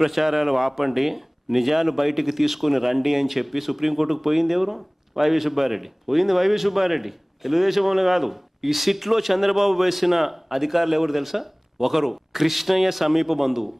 దుష్ప్రచారాలు ఆపండి నిజాలు బయటికి తీసుకొని రండి అని చెప్పి సుప్రీంకోర్టుకు పోయింది ఎవరు? Y V Subba Reddy. పోయింది వైవి సుబ్బారెడ్డి. తెలుగుదేశం కాదు. ఈ సిట్లో చంద్రబాబు వేసిన అధికారులు ఎవరు తెలుసా? ఒకరు కృష్ణయ్య సమీప బంధువు.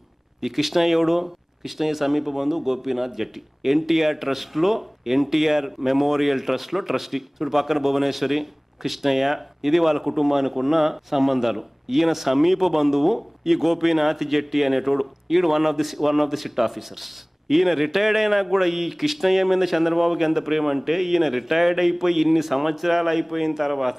ఈ కృష్ణయ్య ఎవడు? కృష్ణయ్య సమీప బంధువు గోపీనాథ్ జట్టి. ఎన్టీఆర్ ట్రస్ట్లో ఎన్టీఆర్ మెమోరియల్ ట్రస్ట్లో ట్రస్టీ. చూడు పక్కన భువనేశ్వరి కృష్ణయ్య ఇది వాళ్ళ కుటుంబానికి ఉన్న సంబంధాలు. ఈయన సమీప బంధువు ఈ గోపీనాథ్ జెట్టి అనేటోడు. ఈడు one of the one of the SIT officers ఈయన రిటైర్డ్ అయినా కూడా ఈ కృష్ణయ్య మీద చంద్రబాబుకి ఎంత ప్రేమ అంటే ఈయన రిటైర్డ్ అయిపోయి ఇన్ని సంవత్సరాలు అయిపోయిన తర్వాత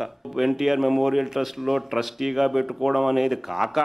ఎన్టీఆర్ మెమోరియల్ ట్రస్ట్లో ట్రస్టీగా పెట్టుకోవడం అనేది కాక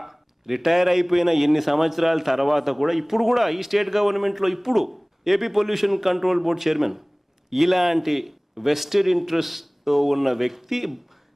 రిటైర్ అయిపోయిన ఎన్ని సంవత్సరాల తర్వాత కూడా ఇప్పుడు కూడా ఈ స్టేట్ గవర్నమెంట్లో ఇప్పుడు AP pollution control board chairman ఇలాంటి వెస్టెడ్ ఇంట్రెస్ట్ ఉన్న వ్యక్తి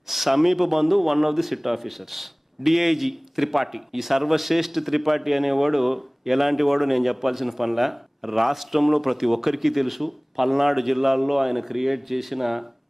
సమీప బంధు one of the SIT officers DIG Tripathi. ఈ సర్వశ్రేష్ఠ త్రిపాఠి అనేవాడు ఎలాంటి వాడు నేను చెప్పాల్సిన పనిలా రాష్ట్రంలో ప్రతి ఒక్కరికి తెలుసు. పల్నాడు జిల్లాల్లో ఆయన క్రియేట్ చేసిన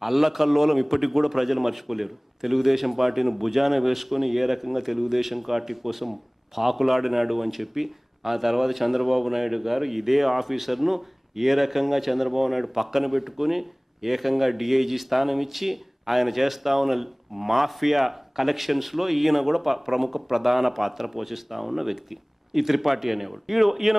అల్లకల్లోలం ఇప్పటికి కూడా ప్రజలు మర్చిపోలేరు. తెలుగుదేశం పార్టీని భుజాన వేసుకొని ఏ రకంగా తెలుగుదేశం పార్టీ కోసం పాకులాడినాడు అని చెప్పి ఆ తర్వాత చంద్రబాబు నాయుడు గారు ఇదే ఆఫీసర్ను ఏ రకంగా చంద్రబాబు నాయుడు పక్కన పెట్టుకొని ఏకంగా డిఐజీ స్థానం ఇచ్చి ఆయన చేస్తా ఉన్న మాఫియా కలెక్షన్స్లో ఈయన కూడా ప్రముఖ ప్రధాన పాత్ర పోషిస్తూ ఉన్న వ్యక్తి. ఈ త్రిపాఠి అనేవాడు. ఈయన ఈయన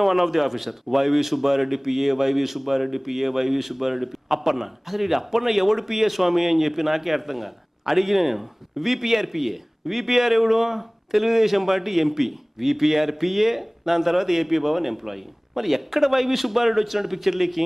one of the officer Y V Subba Reddy PA Y V Subba Reddy PA Y V Subba Reddy P- Appanna. అసలు ఇది అప్పన్న ఎవడు పిఏ స్వామి అని చెప్పి నాకే అర్థం కాదు అడిగిన నేను. విపిఆర్ పిఏ విపిఆర్ ఎవడు? Telugu Desam party MP VPR PA దాని తర్వాత ఏపీ భవన్ ఎంప్లాయీ మరి ఎక్కడ వైవి సుబ్బారెడ్డి వచ్చినట్టు పిక్చర్లకి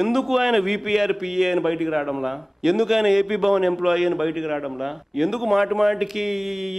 ఎందుకు ఆయన విపిఆర్ పిఏ అని బయటికి రావడంలా? ఎందుకు ఆయన ఏపీ భవన్ ఎంప్లాయీ అని బయటికి రావడంలా? ఎందుకు మాటి మాటికి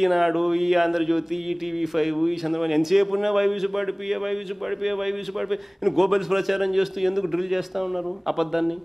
ఈనాడు ఈ ఆంధ్రజ్యోతి ఈ టీవీ ఫైవ్ ఈ చంద్రబాబు ఎంతసేపు ఉన్నా Y V Subba Reddy PA Y V Subba Reddy PA Y V Subba Reddy PA Goebbels ప్రచారం చేస్తూ ఎందుకు డ్రిల్ చేస్తూ ఉన్నారు అబద్ధాన్ని?